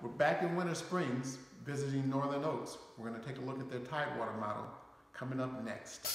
We're back in Winter Springs visiting Northern Oaks. We're going to take a look at their Tidewater model coming up next.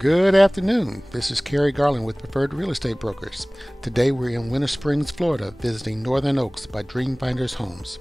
Good afternoon. This is Carey Garland with Preferred Real Estate Brokers. Today we're in Winter Springs, Florida, visiting Northern Oaks by Dreamfinders Homes.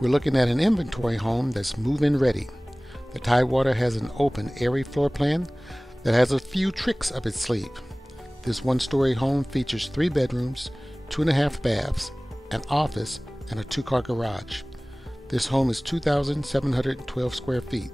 We're looking at an inventory home that's move-in ready. The Tidewater has an open, airy floor plan that has a few tricks up its sleeve. This one-story home features three bedrooms, two and a half baths, an office, and a two-car garage. This home is 2,712 square feet.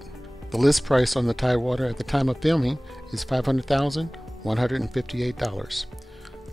The list price on the Tidewater at the time of filming is $500,158.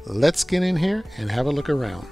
Let's get in here and have a look around.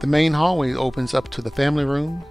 The main hallway opens up to the family room,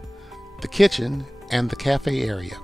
the kitchen, and the cafe area.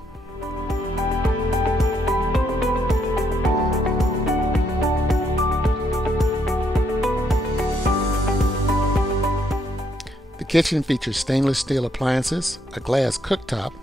Kitchen features stainless steel appliances, a glass cooktop,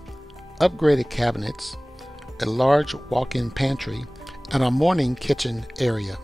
upgraded cabinets, a large walk-in pantry, and a morning kitchen area.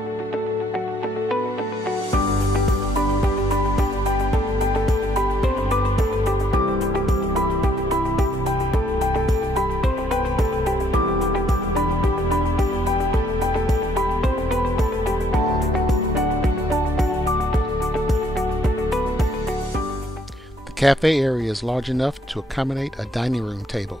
Cafe area is large enough to accommodate a dining room table.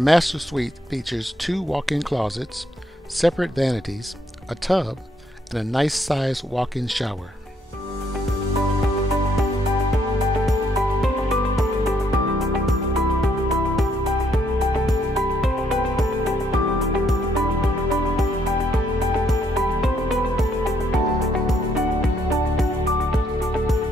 The master suite features two walk-in closets, separate vanities, a tub, and a nice sized walk-in shower.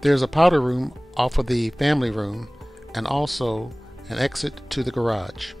There's a powder room off of the family room and also an exit to the garage.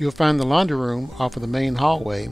You'll find the laundry room off of the main hallway,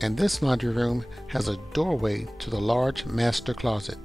and this laundry room has a doorway to the large master closet.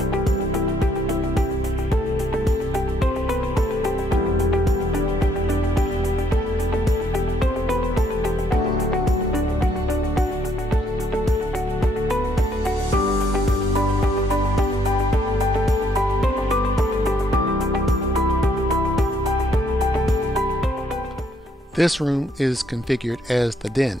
This room is configured as the den.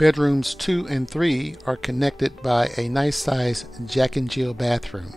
Bedrooms 2 and 3 are connected by a nice size Jack and Jill bathroom.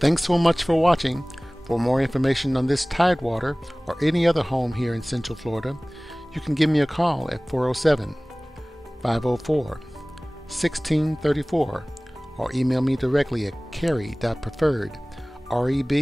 Thanks so much for watching. For more information on this Tidewater or any other home here in Central Florida, you can give me a call at 407 504 1634 or email me directly at carey.preferred, reb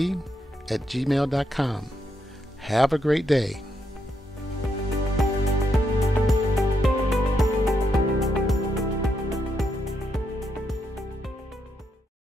at gmail.com. Have a great day.